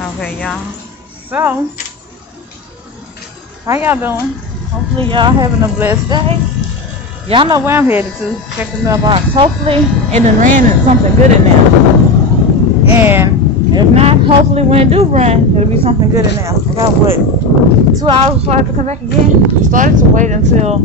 Okay, y'all. So, how y'all doing? Hopefully, y'all having a blessed day. Y'all know where I'm headed to. Check the mailbox. Hopefully, it done ran into something good in there. And if not, hopefully, when it do run, it'll be something good in there. I got what? Two hours before I have to come back again? I started to wait until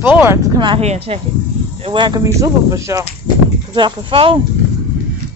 four to come out here and check it. Way I can be super for sure. Because after four,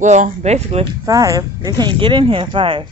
well, basically five, they can't get in here at five.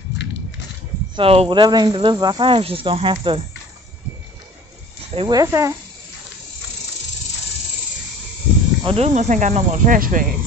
So whatever they deliver by five is just gonna have to stay where it's at. Oh, dude must ain't got no more trash bags.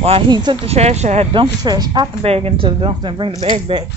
Why he took the trash, out, dumped the trash out the bag into the dumpster and bring the bag back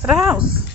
to the house.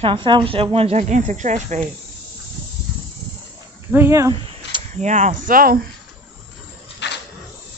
Trying to salvage that one gigantic trash bag. But yeah, yeah. So,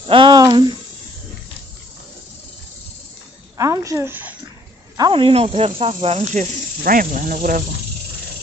um, I'm just, I don't even know what the hell to talk about. I'm just rambling or whatever.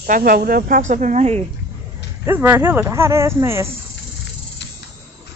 Talk about whatever pops up in my head. This bird here look a hot ass mess.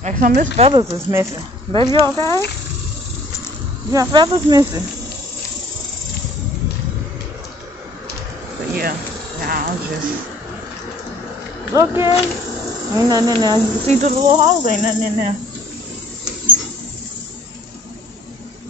Like some of this feathers is missing. Baby, you okay? You got feathers missing. But yeah, now I'm just looking. Ain't nothing in there. You can see through the little holes. Ain't nothing in there.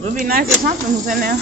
It would be nice if something was in there.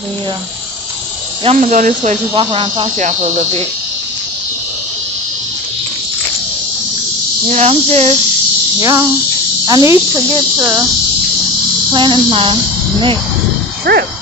Yeah. yeah. I'm gonna go this way to walk around talk to y'all for a little bit. Yeah, I'm just, yeah. I need to get to planning my next trip.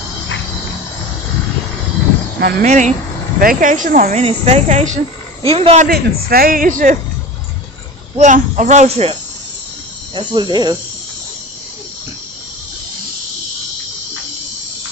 My mini vacation or mini staycation. Even though I didn't stay, it's just, well, a road trip. That's what it is.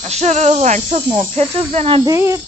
I should have like took more pictures than I did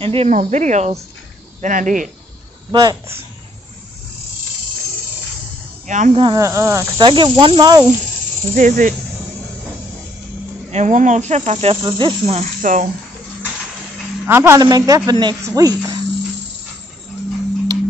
and did more videos than I did. But yeah, I'm gonna uh cause I get one more visit and one more trip out there for this month. So I'll probably make that for next week.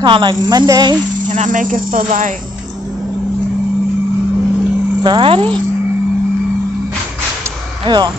Call like Monday and I make it for like Friday. Yeah.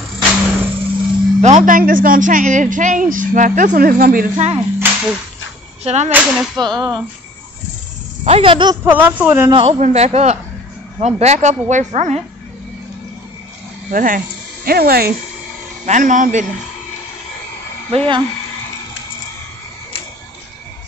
Don't think this gonna change. It change, but this one is gonna be the time. Should I'm making it for uh? All you gotta do is pull up to it and it'll open back up. Don't back up away from it. But hey, anyways, mind my own business. But yeah,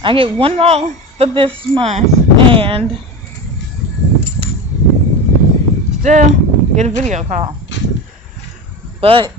I get one more for this month and still get a video call. But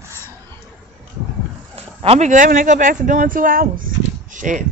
I'll be glad when they go back to doing two hours. Shit.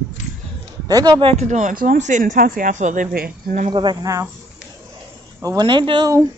They go back to doing two. I'm sitting and talking to y'all for a little bit. And I'm gonna go back in the house. But when they do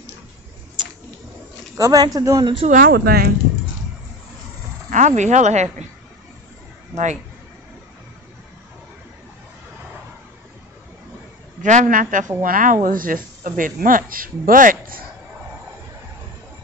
go back to doing the two hour thing, I'll be hella happy. Like driving out there for one hour was just a bit much. But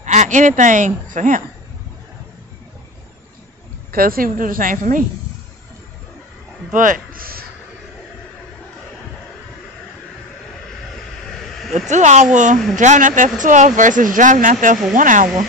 I, anything for him. Because he would do the same for me. But the two hour driving out there for two hours versus driving out there for one hour,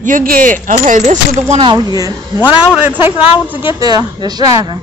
you get okay. This is the one hour get. One hour it takes an hour to get there. Just driving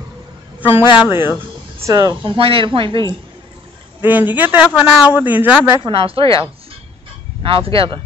from where I live to from point A to point B. Then you get there for an hour. Then drive back for an hour. Three hours altogether.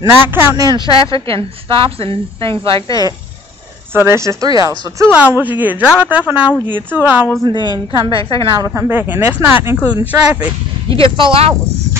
Not counting in traffic and stops and things like that. So that's just three hours. For two hours, you get drive out there for an hour, you get two hours, and then you come back, second hour to come back. And that's not including traffic. You get four hours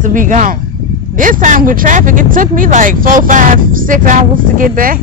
to be gone. This time with traffic, it took me like four, five, six hours to get back.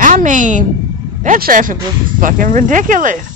I mean, that traffic was fucking ridiculous.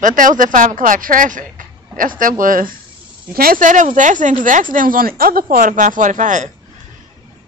But that was at five o'clock traffic. That's that was. You can't say that was accident because the accident was on the other part of I-45.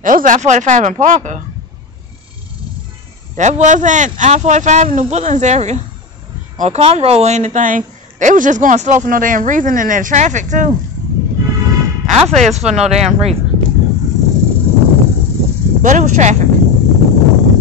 That was I-45 in Parker. That wasn't I-45 in the Woodlands area or Conroe or anything. They was just going slow for no damn reason and then traffic too. I say it's for no damn reason. But it was traffic.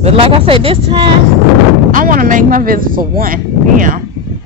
But like I said, this time I want to make my visit for 1 p.m.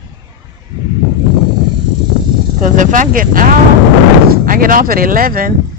Because if I get out, I get off at 11,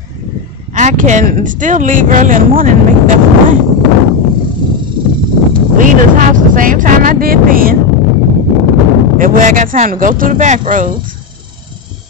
I can still leave early in the morning and make that for 1. Leave this house the same time I did then. That way I got time to go through the back roads.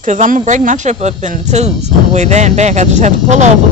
Because I'm going to break my trip up in twos on the way there and back. I just have to pull over,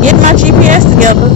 get my GPS together,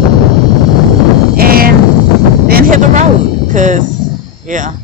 and then hit the road. Because, yeah.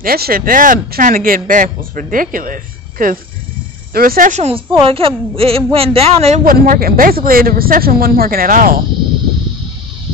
That shit they're trying to get back was ridiculous. Because the reception was poor. It kept, it went down and it wasn't working. Basically, the reception wasn't working at all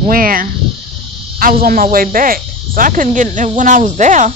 when I was on my way back. So I couldn't get when I was there.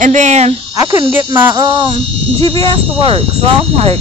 And then I couldn't get my um GPS to work. So I'm like,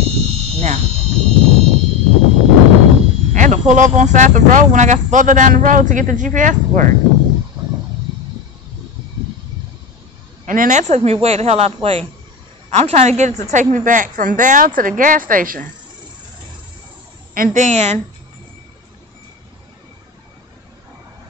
nah. I had to pull over on side of the road when I got further down the road to get the GPS to work. And then that took me way the hell out the way. I'm trying to get it to take me back from there to the gas station. And then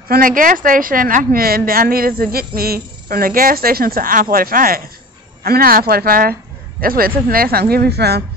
From the gas station, I I needed to get me from the gas station to I-45. I mean, not I-45. That's what it took me last time. Give me from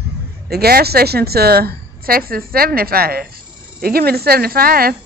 the gas station to Texas 75. They give me the 75,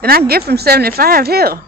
then I can get from 75 here.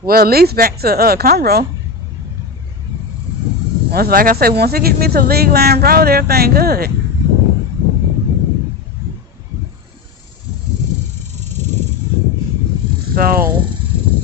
Well, at least back to uh, Conroe. Once, like I said, once it get me to League Line Road, everything good. So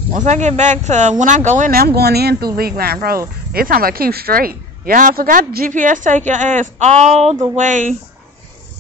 once I get back to when I go in there, I'm going in through League Line Road. It's time I keep straight. Yeah, I forgot the GPS take your ass all the way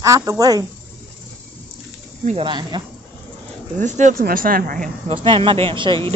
out the way. Let me go down here. Cause there's still too much sun right here. Go stand in my damn shade.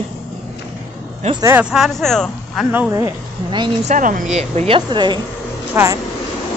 Them stairs hot as hell. I know that. And I ain't even sat on them yet. But yesterday, hot.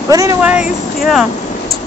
But anyways, yeah.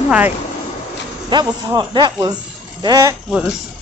Like that was hard. That was that was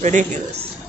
ridiculous.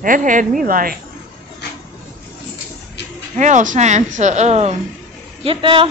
That had me like hell trying to um get there.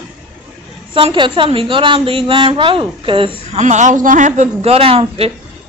Some kept telling me go down League Line Road because I'm I was gonna have to go down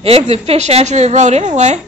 exit Fish Hatchery Road anyway.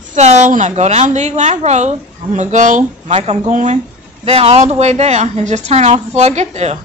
So when I go down League Line Road, I'm gonna go like I'm going there all the way down and just turn off before I get there.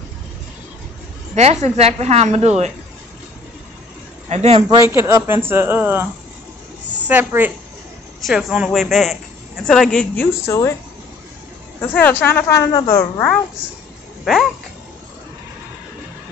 That's exactly how I'm gonna do it and then break it up into uh separate trips on the way back until I get used to it. Cause hell, trying to find another route back,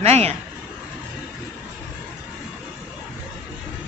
man.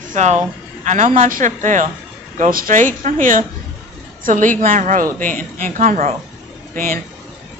So I know my trip there. Go straight from here to League Line Road, then and Conroe, then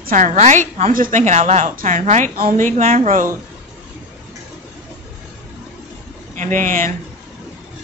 turn right. I'm just thinking out loud. Turn right on League Line Road and then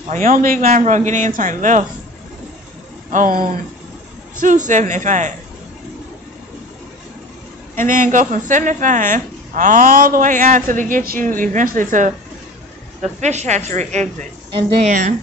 while you're on League Line Road, get in, turn left on 275. And then go from 75 all the way out till they get you eventually to the fish hatchery exit. And then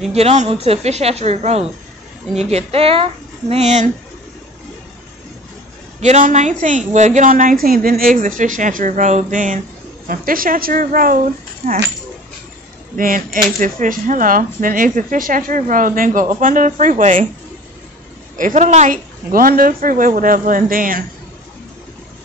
you get on to Fish Hatchery Road. And you get there, then get on 19. Well, get on 19, then exit Fish Hatchery Road. Then from Fish Hatchery Road, then exit Fish, hello, then exit Fish Hatchery Road, then go up under the freeway, wait for the light, go under the freeway, whatever, and then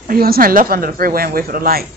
you're gonna turn left under the freeway and wait for the light.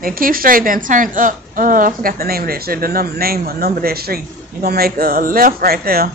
Then keep straight, then turn up, uh, I forgot the name of that street, the number, name or number of that street. You're gonna make a left right there.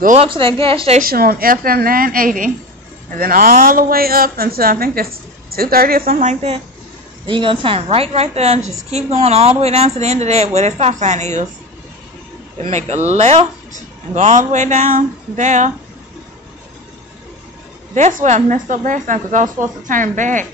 Go up to that gas station on FM 980, and then all the way up until I think that's 230 or something like that. Then you're gonna turn right right there and just keep going all the way down to the end of that where that stop sign is. Then make a left and go all the way down there. That's where I messed up last time because I was supposed to turn back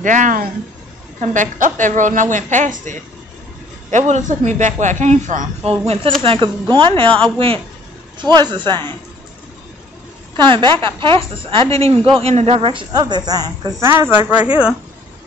down, come back up that road and I went past it. That would have took me back where I came from. We went to the sign because going there I went towards the sign. Coming back I passed the sign. I didn't even go in the direction of that sign because the sign is like right here.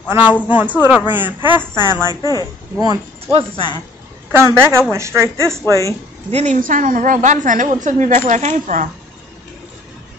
When I was going to it, I ran past the sign like that, going towards the sign. Coming back, I went straight this way. Didn't even turn on the road by the sign. It would took me back where I came from.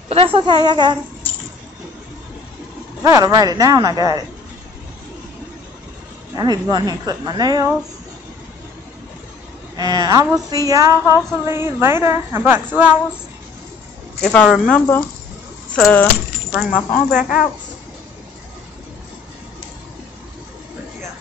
But that's okay. I got it. If I gotta write it down, I got it. I need to go in here and cut my nails. And I will see y'all hopefully later, about two hours. If I remember to bring my phone back out. But yeah.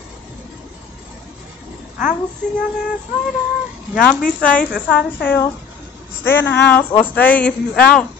I will see y'all guys later. Y'all be safe. It's hot as hell. Stay in the house or stay if you out.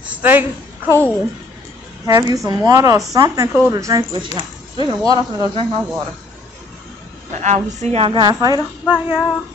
Stay cool. Have you some water or something cool to drink with you. Speaking of water, I'm gonna go drink my water. I will see y'all guys later. Bye, y'all.